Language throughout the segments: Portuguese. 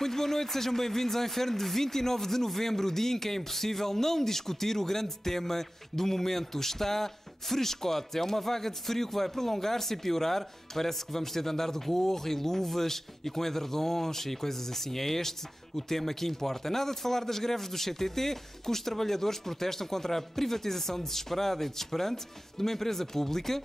Muito boa noite, sejam bem-vindos ao Inferno de 29 de novembro, dia em que é impossível não discutir o grande tema do momento. Está frescote. É uma vaga de frio que vai prolongar-se e piorar. Parece que vamos ter de andar de gorro e luvas e com edredons e coisas assim. É este o tema que importa. Nada de falar das greves do CTT, que os trabalhadores protestam contra a privatização desesperada e desesperante de uma empresa pública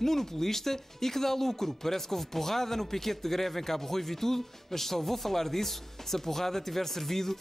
monopolista e que dá lucro. Parece que houve porrada no piquete de greve em Cabo Ruivo e tudo, mas só vou falar disso se a porrada tiver servido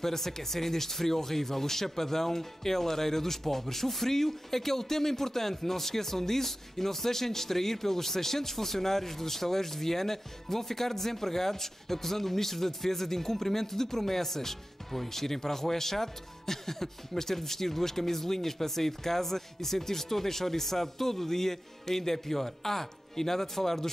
para se aquecerem deste frio horrível. O chapadão é a lareira dos pobres. O frio é que é o tema importante. Não se esqueçam disso e não se deixem distrair pelos 600 funcionários dos estaleiros de Viana que vão ficar desempregados acusando o Ministro da Defesa de incumprimento de promessas. Pois, irem para a rua é chato, mas ter de vestir duas camisolinhas para sair de casa e sentir-se todo enxoriçado todo o dia ainda é pior. Ah, e nada de falar dos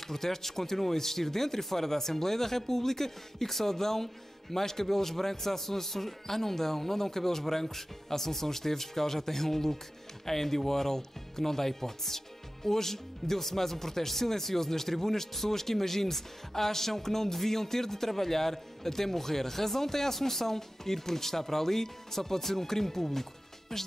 protestos que continuam a existir dentro e fora da Assembleia da República e que só dão mais cabelos brancos à Assunção. Ah, não dão, não dão cabelos brancos à Assunção Esteves porque ela já tem um look a Andy Warhol que não dá hipóteses. Hoje deu-se mais um protesto silencioso nas tribunas de pessoas que, imagine-se, acham que não deviam ter de trabalhar até morrer. Razão tem a Assunção. Ir protestar para ali só pode ser um crime público. Mas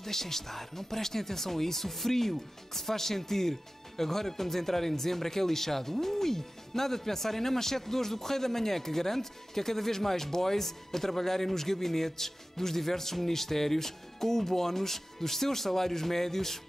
deixem estar, não prestem atenção a isso. O frio que se faz sentir agora que vamos entrar em dezembro é que é lixado. Ui! Nada de pensarem na manchete de hoje do Correio da Manhã, que garante que há cada vez mais boys a trabalharem nos gabinetes dos diversos ministérios com o bónus dos seus salários médios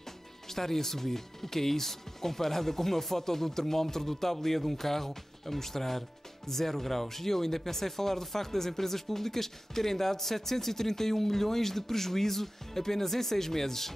estarem a subir. O que é isso? Comparada com uma foto do termómetro do tabuleiro de um carro a mostrar 0 graus. E eu ainda pensei falar do facto das empresas públicas terem dado 731 milhões de prejuízo apenas em 6 meses.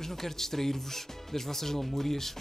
Mas não quero distrair-vos das vossas lamúrias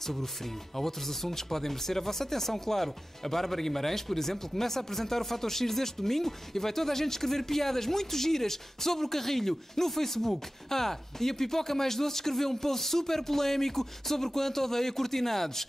sobre o frio. Há outros assuntos que podem merecer a vossa atenção, claro. A Bárbara Guimarães, por exemplo, começa a apresentar o Fator X este domingo e vai toda a gente escrever piadas muito giras sobre o carrilho no Facebook. Ah, e a Pipoca Mais Doce escreveu um post super polémico sobre quanto odeia cortinados.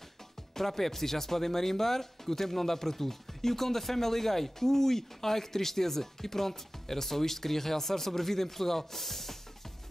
Para a Pepsi já se podem marimbar, que o tempo não dá para tudo. E o cão da Family Guy? Ui, ai que tristeza. E pronto, era só isto que queria realçar sobre a vida em Portugal.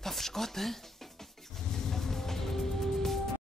Está frescota, hein?